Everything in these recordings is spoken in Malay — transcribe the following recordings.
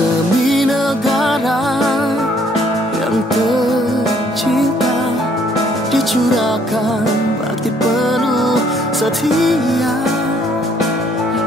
demi negara yang tercinta dicurahkan bakti penuh setia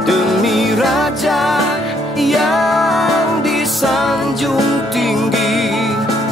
demi raja yang disanjung tinggi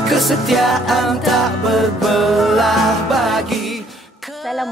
kesetiaan tak berbelit.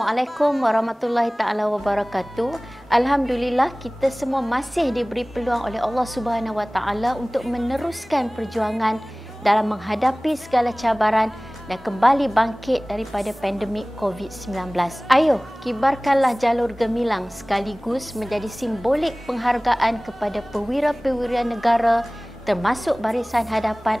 Assalamualaikum warahmatullahi taala wabarakatuh. Alhamdulillah kita semua masih diberi peluang oleh Allah Subhanahu wa taala untuk meneruskan perjuangan dalam menghadapi segala cabaran dan kembali bangkit daripada pandemik COVID-19. Ayo, kibarkanlah jalur gemilang sekaligus menjadi simbolik penghargaan kepada perwira-perwira negara termasuk barisan hadapan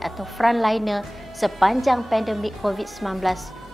atau frontliner sepanjang pandemik COVID-19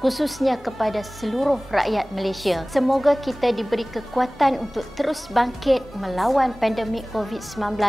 khususnya kepada seluruh rakyat Malaysia. Semoga kita diberi kekuatan untuk terus bangkit melawan pandemik COVID-19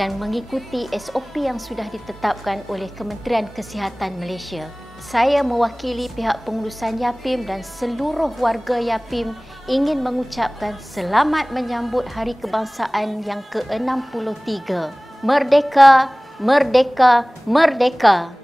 dan mengikuti SOP yang sudah ditetapkan oleh Kementerian Kesihatan Malaysia. Saya mewakili pihak pengurusan YAPIM dan seluruh warga YAPIM ingin mengucapkan selamat menyambut Hari Kebangsaan yang ke-63. Merdeka, merdeka, merdeka.